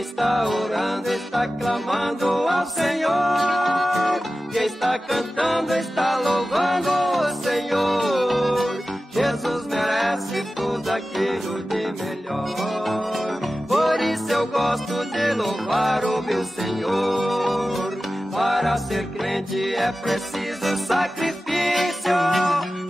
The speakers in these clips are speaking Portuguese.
está orando, está clamando ao Senhor. Quem está cantando, está louvando o Senhor. Jesus merece tudo aquilo de melhor. Por isso eu gosto de louvar o meu Senhor. Para ser crente é preciso sacrifício.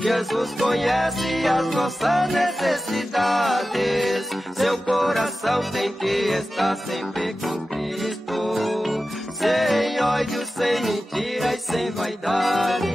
Jesus conhece as nossas necessidades. Seu coração tem que estar sempre com Cristo. Sem ódio, sem mentira e sem vaidade.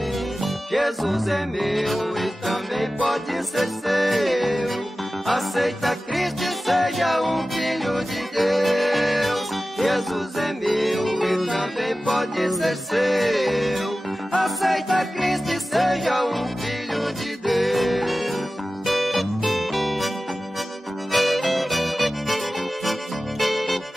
Jesus é meu e também pode ser seu. Aceita Cristo e seja um filho de Deus. Jesus é meu e também pode ser seu.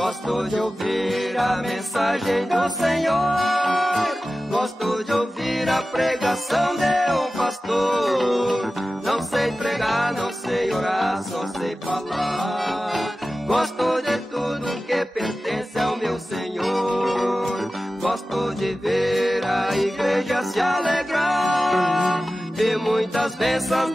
Gosto de ouvir a mensagem do Senhor. Gosto de ouvir a pregação de um pastor. Não sei pregar, não sei orar, só sei falar. Gosto de tudo que pertence ao meu Senhor. Gosto de ver a igreja se alegrar. E muitas bênçãos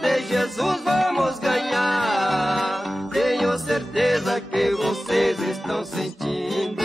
de Jesus vamos ganhar. Tenho certeza que vocês estão sentindo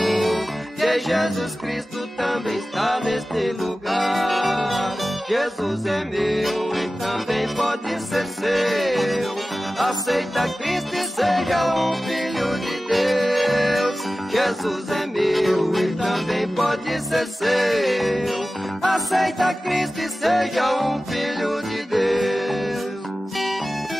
que Jesus Cristo também está neste lugar. Jesus é meu e também pode ser seu. Aceita Cristo e seja um filho de Deus. Jesus é meu e também pode ser seu. Aceita Cristo e seja um filho de